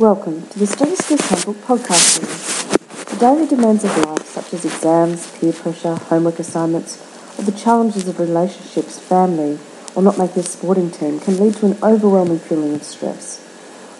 Welcome to the Study Skills Handbook podcast series. The daily demands of life, such as exams, peer pressure, homework assignments, or the challenges of relationships, family, or not making a sporting team, can lead to an overwhelming feeling of stress.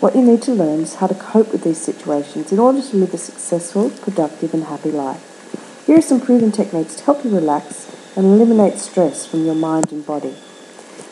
What you need to learn is how to cope with these situations in order to live a successful, productive, and happy life. Here are some proven techniques to help you relax and eliminate stress from your mind and body.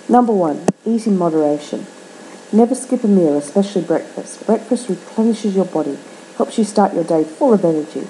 Number one, eat in moderation. Never skip a meal, especially breakfast. Breakfast replenishes your body, helps you start your day full of energy.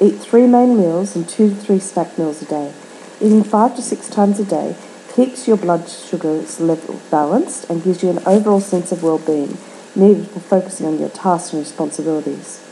Eat three main meals and two to three snack meals a day. Eating five to six times a day keeps your blood sugar level balanced and gives you an overall sense of well-being needed for focusing on your tasks and responsibilities.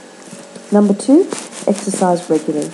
Number two, exercise regularly.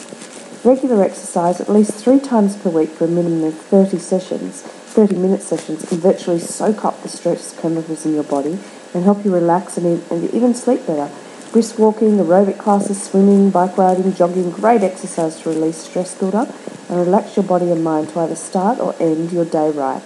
Regular exercise at least three times per week for a minimum of 30 sessions 30 minute sessions can virtually soak up the stress chemicals in your body and help you relax and, and even sleep better. Brisk walking, aerobic classes, swimming, bike riding, jogging, great exercise to release stress buildup and relax your body and mind to either start or end your day right.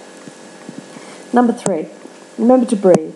Number three, remember to breathe.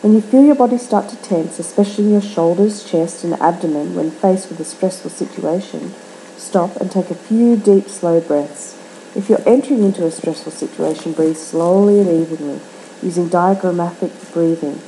When you feel your body start to tense, especially your shoulders, chest, and abdomen when faced with a stressful situation, stop and take a few deep, slow breaths. If you're entering into a stressful situation, breathe slowly and evenly using diaphragmatic breathing.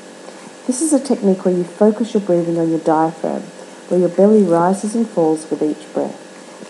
This is a technique where you focus your breathing on your diaphragm, where your belly rises and falls with each breath.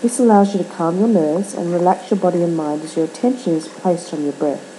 This allows you to calm your nerves and relax your body and mind as your attention is placed on your breath.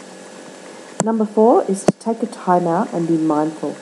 Number four is to take a time out and be mindful.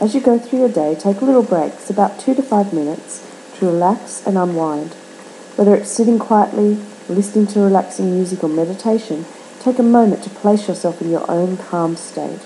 As you go through your day, take little breaks, about two to five minutes, to relax and unwind. Whether it's sitting quietly, listening to relaxing music or meditation, take a moment to place yourself in your own calm state.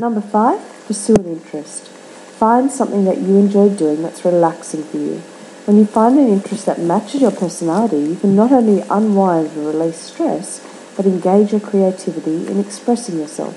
Number five, pursue an interest. Find something that you enjoy doing that's relaxing for you. When you find an interest that matches your personality, you can not only unwind and release stress, but engage your creativity in expressing yourself.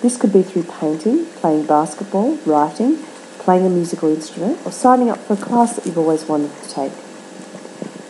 This could be through painting, playing basketball, writing, playing a musical instrument, or signing up for a class that you've always wanted to take.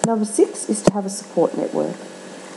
Number six is to have a support network.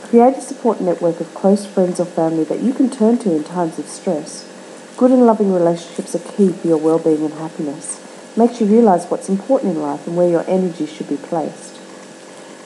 Create a support network of close friends or family that you can turn to in times of stress. Good and loving relationships are key for your well-being and happiness. Makes you realize what's important in life and where your energy should be placed.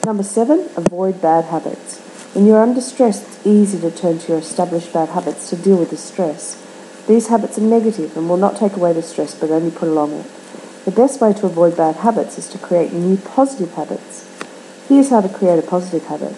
Number seven, avoid bad habits. When you're under stress, it's easy to turn to your established bad habits to deal with the stress. These habits are negative and will not take away the stress but only put along it. The best way to avoid bad habits is to create new positive habits. Here's how to create a positive habit.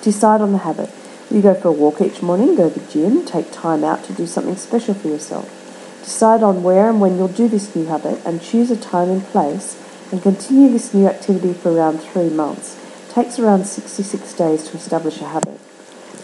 Decide on the habit. You go for a walk each morning, go to the gym, take time out to do something special for yourself. Decide on where and when you'll do this new habit and choose a time and place and continue this new activity for around three months. It takes around 66 days to establish a habit.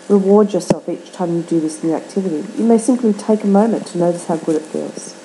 Reward yourself each time you do this new activity. You may simply take a moment to notice how good it feels.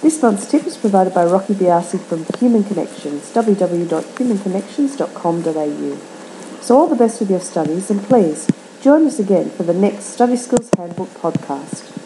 This month's tip is provided by Rocky Biasi from Human Connections, www.humanconnections.com.au. So all the best with your studies and please join us again for the next Study Skills Handbook podcast.